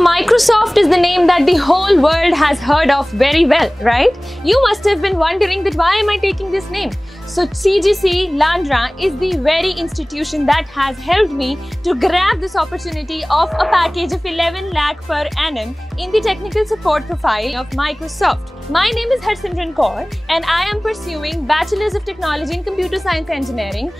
Microsoft is the name that the whole world has heard of very well, right? You must have been wondering that why am I taking this name? So CGC Landran is the very institution that has helped me to grab this opportunity of a package of 11 lakh per annum in the technical support profile of Microsoft. My name is Harsimran Kaur and I am pursuing Bachelor's of Technology in Computer Science Engineering.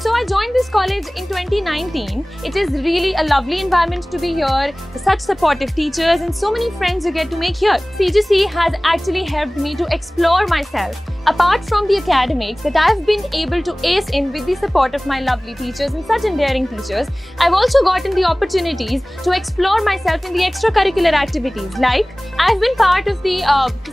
So I joined this college in 2019. It is really a lovely environment to be here, such supportive teachers and so many friends you get to make here. CGC has actually helped me to explore myself apart from the academics that I've been able to ace in with the support of my lovely teachers and such endearing teachers, I've also gotten the opportunities to explore myself in the extracurricular activities. Like, I've been part of the uh,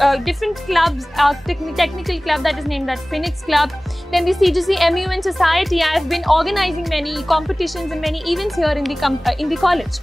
uh, different clubs, uh, technical club that is named as Phoenix Club, then the CGC MUN Society. I've been organizing many competitions and many events here in the, uh, in the college.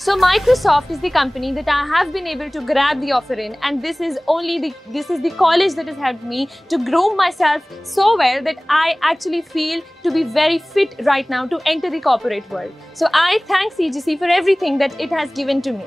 So Microsoft is the company that I have been able to grab the offer in and this is only the this is the college that has helped me to groom myself so well that I actually feel to be very fit right now to enter the corporate world. So I thank CGC for everything that it has given to me.